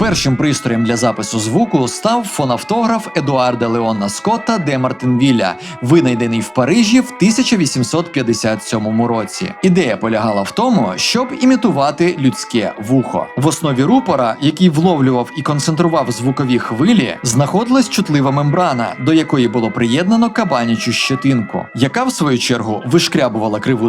Першим пристроєм для запису звуку став фонавтограф Едуарда Леона Скотта де Мартинвіля, винайдений в Парижі в 1857 році. Ідея полягала в тому, щоб імітувати людське вухо. В основі рупора, який вловлював і концентрував звукові хвилі, знаходилась чутлива мембрана, до якої було приєднано кабанячу щетинку, яка в свою чергу вишкрябувала криву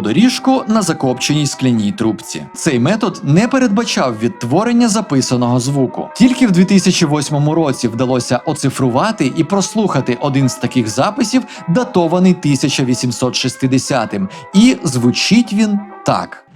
доріжку на закопченій скляній трубці. Цей метод не передбачав відтворення записаного звуку. Тільки в 2008 році вдалося оцифрувати і прослухати один з таких записів, датований 1860-м, і звучить він так.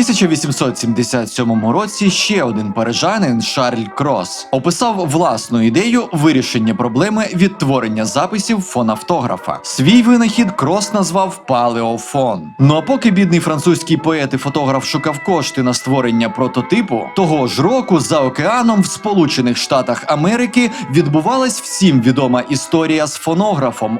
1877 році ще один парижанин Шарль Крос описав власну ідею вирішення проблеми відтворення записів фонавтографа. Свій винахід Крос назвав палеофон. Ну а поки бідний французький поет і фотограф шукав кошти на створення прототипу, того ж року за океаном в Сполучених Штатах Америки відбувалась всім відома історія з фонографом,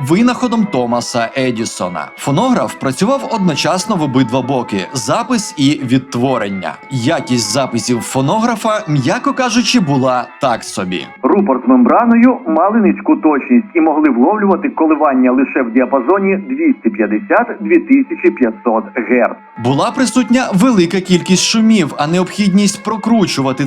винаходом Томаса Едісона. Фонограф працював одночасно в обидва боки: запис і відтворення. Якість записів фонографа, м'яко кажучи, була так собі. Рупорт з мембраною мали низьку точність і могли вловлювати коливання лише в діапазоні 250-2500 Гц. Була присутня велика кількість шумів, а необхідність прокручувати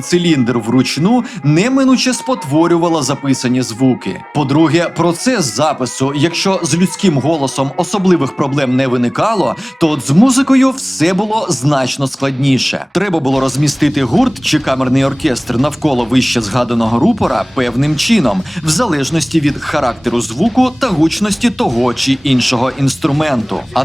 циліндр вручну неминуче спотворювала записані звуки. По-друге, процес запису, якщо з людським голосом особливих проблем не виникало, то от з музикою все було значно складніше. Треба було розмістити гурт чи камерний оркестр навколо вище згаданого рупора певним чином, в залежності від характеру звуку та гучності того чи іншого інструменту, а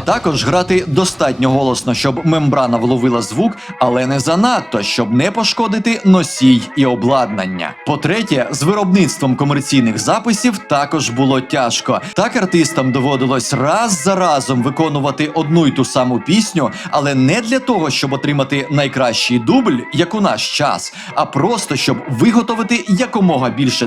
також грати достатньо голосно, щоб мембрана вловила звук, але не занадто, щоб не пошкодити носій і обладнання. По-третє, з виробництвом комерційних записів також було тяжко. Так артистам доводилось раз за разом виконувати одну й ту саму пісню, але не для того, щоб отримати найкращий дубль, як у наш час, а просто щоб виготовити якомога більше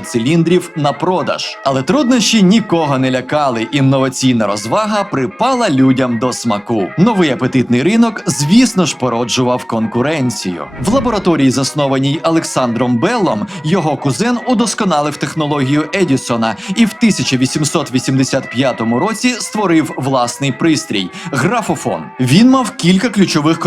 циліндрів на продаж. Але труднощі нікого не лякали. Інноваційна розвага припала людям до смаку. Новий апетитний ринок, звісно ж, породжував конкуренцію. В лабораторії, заснованій Олександром Беллом, його кузен удосконалив технологію Едісона і в 1885 році створив власний пристрій графофон. Він мав кілька ключових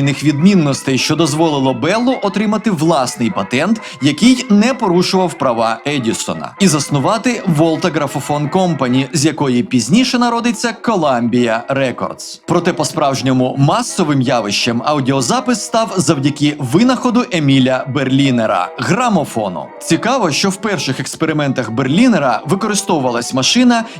конструкційних відмінностей, що дозволило Беллу отримати власний патент, який не порушував права Едісона, і заснувати Volta Graphophone Company, з якої пізніше народиться Columbia Records. Проте по-справжньому масовим явищем аудіозапис став завдяки винаходу Еміля Берлінера грамофону. Цікаво, що в перших експериментах Берлінера використовувалась машина,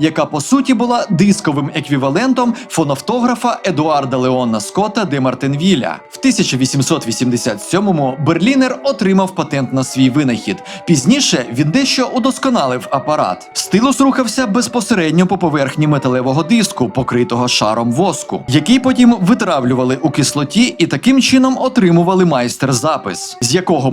яка по суті була дисковим еквівалентом фонавтографа Едуарда Леона Скотта де Мартинвіля. В 1887-му Берлінер отримав патент на свій винахід. Пізніше він дещо удосконалив апарат. Стилус рухався безпосередньо по поверхні металевого диску, покритого шаром воску, який потім витравлювали у кислоті і таким чином отримували майстер-запис, з якого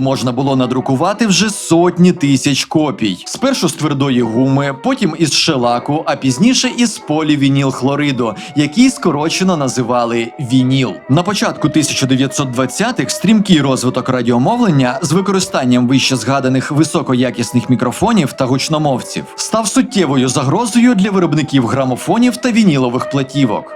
можна було надрукувати вже сотні тисяч копій. Спершу з твердої гуми, потім із шелаку, а пізніше із полівінілхлориду, який скорочено називали вініл. На початку 1920-х стрімкий розвиток радіомовлення з використанням вище згаданих високоякісних мікрофонів та гучномовців став суттєвою загрозою для виробників грамофонів та вінілових платівок,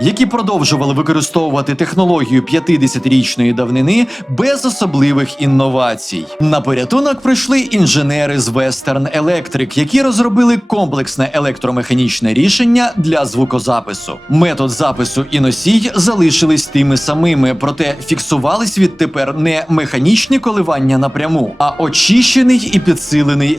які продовжували використовувати технологію 50-річної давнини без особливих інновацій. На порятунок прийшли інженери з Western Electric, які розробили комплексне електромеханічне рішення для звукозапису. Метод запису і носій залишились тими самими, проте фіксувались відтепер не механічні коливання напряму, а очищений і підсилений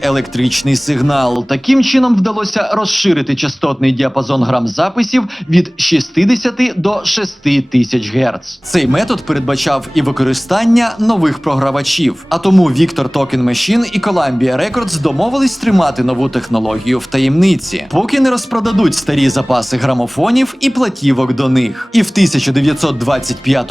електричний сигнал. Таким чином вдалося розширити частотний діапазон грам записів від 60 до 6 тисяч Гц. Цей метод передбачав і використання нових програвачів. А тому Victor Token Machine і Columbia Records домовились тримати нову технологію в таємниці, поки не розпродадуть старі запаси грамофонів і платівок до них. І в 1925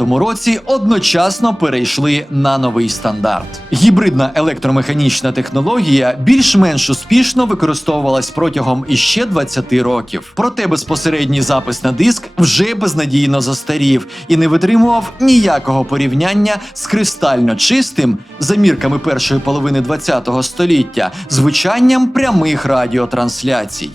році році одночасно перейшли на новий стандарт. Гібридна електромеханічна технологія більш-менш успішно використовувалась протягом іще 20 років. Проте безпосередній запис на диск вже безнадійно застарів і не витримував ніякого порівняння з кристально чистим за мірками першої половини ХХ століття звучанням прямих радіотрансляцій.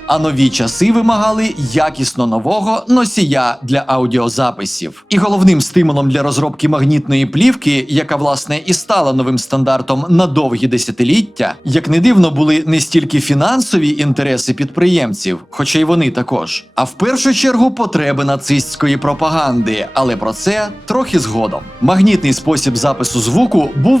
А нові часи вимагали якісно нового носія для аудіозаписів. І головним стимулом для розробки магнітної плівки, яка власне і стала новим стандартом на довгі десятиліття, як не дивно, були не стільки фінансові інтереси підприємців, хоча й вони також, а в першу чергу потреби нацистської пропаганди, але про це трохи згодом. Магнітний спосіб запису звуку був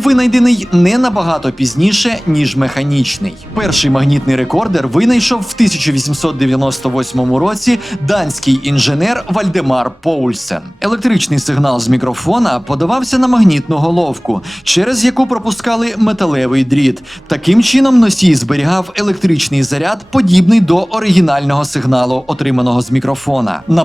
винайдений не набагато пізніше, ніж механічний. Перший магнітний рекордер винайшов в 1898 році данський інженер Вальдемар Поульсен. Електричний сигнал з мікрофона подавався на магнітну головку, через яку пропускали металевий дріт. Таким чином носій зберігав електричний заряд, подібний до оригінального сигналу, отриманого з мікрофона. На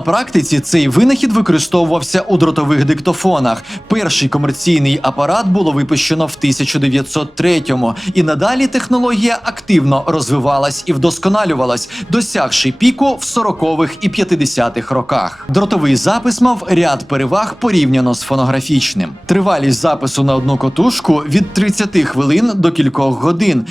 практиці цей винахід використовувався у дротових диктофонах. Перший комерційний апарат було випущено в 1903-му, і надалі технологія активно розвивалась і вдосконалювалась, досягши піку в 40-х і 50-х роках. Дротовий запис мав ряд переваг порівняно з фонографічним. Тривалість запису на одну котушку від 30 хвилин до кількох годин,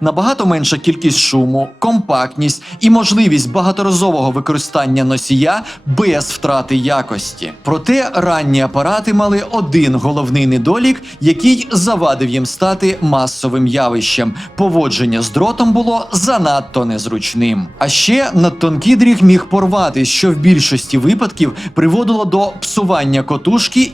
набагато менша кількість шуму, компактність і можливість багаторазового використання носія без втрати якості. Проте ранні апарати мали один головний недолік, який завадив їм стати масовим явищем. Поводження з дротом було занадто незручним. А ще надтонкий дріг міг порватись, що в більшості випадків приводило до псування котушки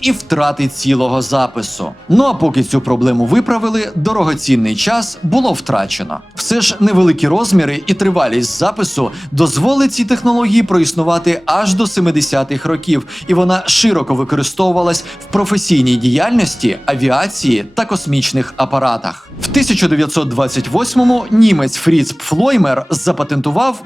і втрати цілого запису. Ну а поки цю проблему виправили, дорогоцінний час було втрачено. Все ж невеликі розміри і тривалість запису дозволить цій технології проіснувати аж до 70-х років, і вона широко використовувалась в професійній діяльності, авіації та космічних апаратах. В 1928-му німець Фріц Пфлоймер запатентував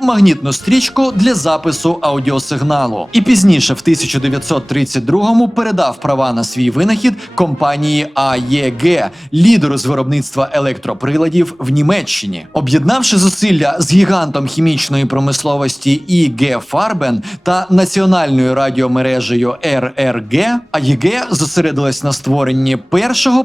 магнітну стрічку для запису аудіосигналу, і пізніше, в 1932-му, передав права на свій винахід компанії АЄГ, лідеру з виробництва електроприладів в Німеччині. Об'єднавши зусилля з гігантом хімічної промисловості ІГ Фарбен та національною радіомережею РРГ, АЄГ зосередилась на створенні першого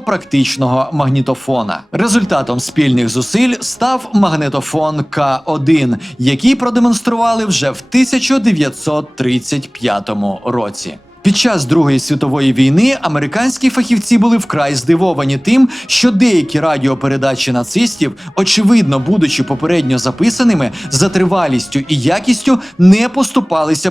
практичного магнітофона. Результатом спільних зусиль став магнетофон К1, який продемонстрували вже в 1935 році. Під час Другої світової війни американські фахівці були вкрай здивовані тим, що деякі радіопередачі нацистів, очевидно, будучи попередньо записаними, за тривалістю і якістю не поступалися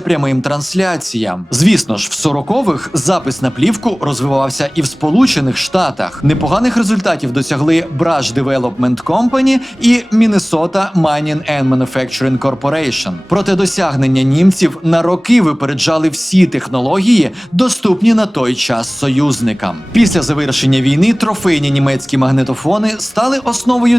прямим трансляціям. Звісно ж, в 40-х запис на плівку розвивався і в Сполучених Штатах. Непоганих результатів досягли Brush Development Company і Minnesota Mining and Manufacturing Corporation. Проте досягнення німців на роки випереджали всі технології, доступні на той час союзникам. Після завершення війни трофейні німецькі магнетофони стали основою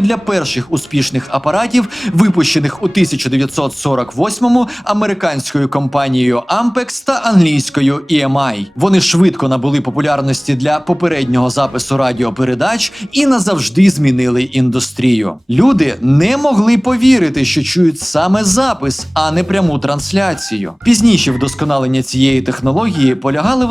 для перших успішних апаратів, випущених у 1948-му американською компанією Ampex та англійською EMI. Вони швидко набули популярності для попереднього запису радіопередач і назавжди змінили індустрію. Люди не могли повірити, що чують саме запис, а не пряму трансляцію. Пізніше вдосконалення цієї технології полягали в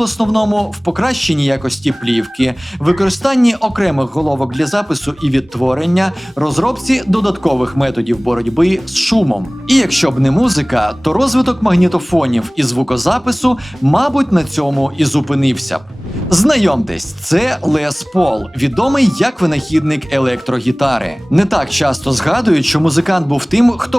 основному в покращенні якості плівки, використанні окремих головок для запису і відтворення, розробці додаткових методів боротьби з шумом. І якщо б не музика, то розвиток магнітофонів і звукозапису, мабуть, на цьому і зупинився б. Знайомтесь, це Лес Пол, відомий як винахідник електрогітари. Не так часто згадують, що музикант був тим, хто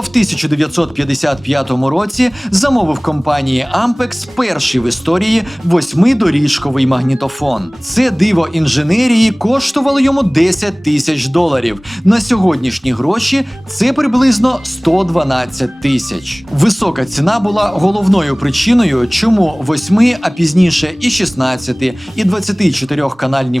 в 1955 році замовив компанії Ampex перший в історії восьмидоріжковий магнітофон. Це диво інженерії коштувало йому 10 тисяч доларів. На сьогоднішні гроші це приблизно 112 тисяч. Висока ціна була головною причиною, чому восьми, а пізніше і 16, і і 24-канальні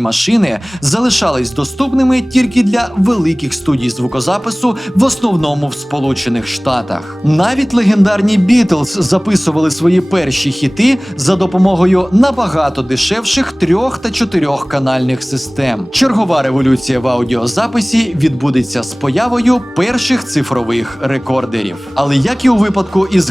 машини залишались доступними тільки для великих студій звукозапису, в основному в Сполучених Штатах. Навіть легендарні Бітлз записували свої перші хіти за допомогою набагато дешевших трьох та чотирьох канальних систем. Чергова революція в аудіозаписі відбудеться з появою перших цифрових рекордерів. Але як і у випадку із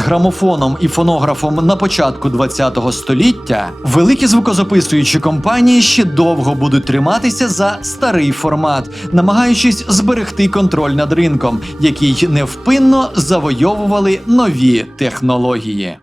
грамофоном і фонографом на початку 20-го століття, великі звукозаписуючі компанії ще довго будуть триматися за старий формат, намагаючись зберегти контроль над ринком, який невпинно завойовували нові технології.